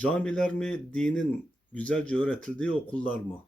Camiler mi, dinin güzelce öğretildiği okullar mı?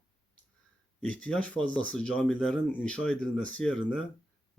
İhtiyaç fazlası camilerin inşa edilmesi yerine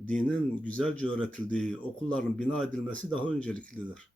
dinin güzelce öğretildiği okulların bina edilmesi daha önceliklidir.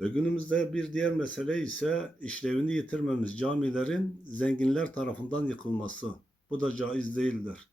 Ve günümüzde bir diğer mesele ise işlevini yitirmemiz camilerin zenginler tarafından yıkılması. Bu da caiz değildir.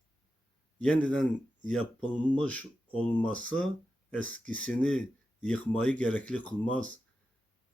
Yeniden yapılmış olması eskisini yıkmayı gerekli kılmaz.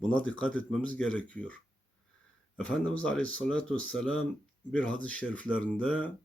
Buna dikkat etmemiz gerekiyor. Efendimiz Aleyhisselatü Vesselam bir hadis-i şeriflerinde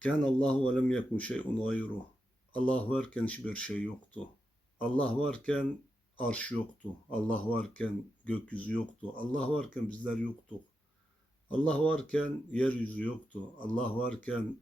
Ken Allahu ve lem yekun şey'un gayru. Allah varken hiçbir şey yoktu. Allah varken arş yoktu. Allah varken gökyüzü yoktu. Allah varken bizler yoktuk. Allah varken yeryüzü yoktu. Allah varken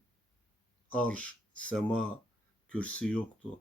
arş, sema, kürsi yoktu.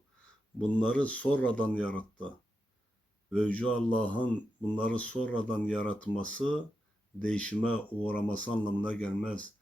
Bunları sonradan yarattı. Ve Yüce Allah'ın bunları sonradan yaratması değişime uğraması anlamına gelmez.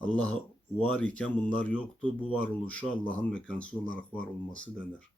Allah var iken bunlar yoktu. Bu varoluşu Allah'ın mekansı olarak var olması denir.